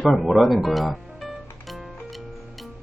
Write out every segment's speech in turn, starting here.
시발 뭐라는 거야?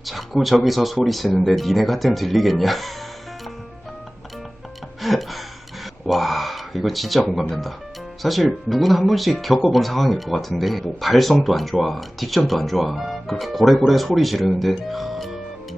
자꾸 저기서 소리 쓰는데 니네 같은 들리겠냐? 와 이거 진짜 공감된다. 사실 누구나 한 번씩 겪어본 상황일 것 같은데 뭐 발성도 안 좋아 딕션도 안 좋아 그렇게 고래고래 소리 지르는데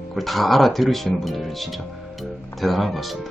그걸 다 알아들으시는 분들은 진짜 대단한 것 같습니다.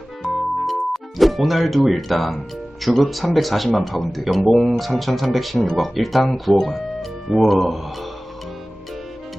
호날두 일당 주급 340만 파운드 연봉 3316억 일당 9억 원 우와.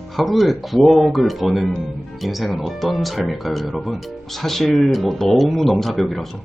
하루에 9억을 버는 인생은 어떤 삶일까요 여러분? 사실 뭐 너무 넘사벽이라서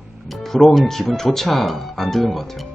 부러운 기분조차 안 드는 것 같아요.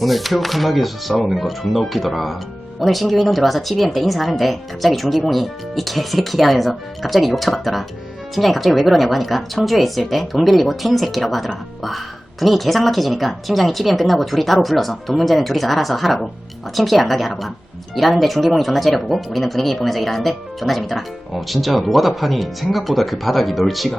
오늘 태국 칸막이에서 싸우는 거 존나 웃기더라. 오늘 신규 인원 들어와서 TBM 때 인사하는데 갑자기 중기공이 이 개새끼 하면서 갑자기 욕처박더라. 팀장이 갑자기 왜 그러냐고 하니까 청주에 있을 때 돈 빌리고 튄 새끼라고 하더라. 와 분위기 개상막해지니까 팀장이 TBM 끝나고 둘이 따로 불러서 돈 문제는 둘이서 알아서 하라고 어, 팀 피해 안 가게 하라고 함. 일하는데 중기공이 존나 째려보고 우리는 분위기 보면서 일하는데 존나 재밌더라. 어, 진짜 노가다판이 생각보다 그 바닥이 넓지가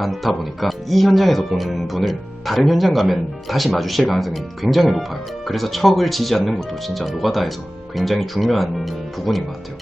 않다 보니까 이 현장에서 본 분을 다른 현장 가면 다시 마주칠 가능성이 굉장히 높아요. 그래서 척을 지지 않는 것도 진짜 노가다에서 굉장히 중요한 부분인 것 같아요.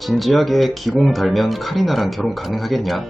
진지하게 기공 달면 카리나랑 결혼 가능하겠냐?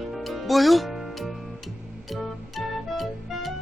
뭐요?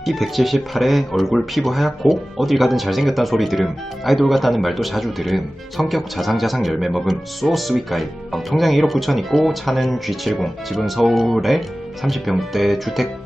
키 178에 얼굴 피부 하얗고 어딜 가든 잘생겼다는 소리 들음. 아이돌 같다는 말도 자주 들음. 성격 자상자상 열매 먹음 쏘 스윗가이 어, 통장에 1억 9천 있고 차는 G70 집은 서울에 30평대 주택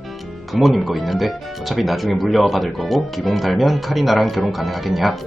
부모님 거 있는데 어차피 나중에 물려받을 거고 기공 달면 카리나랑 결혼 가능하겠냐?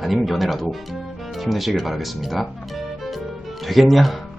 아님 연애라도 힘내시길 바라겠습니다. 되겠냐?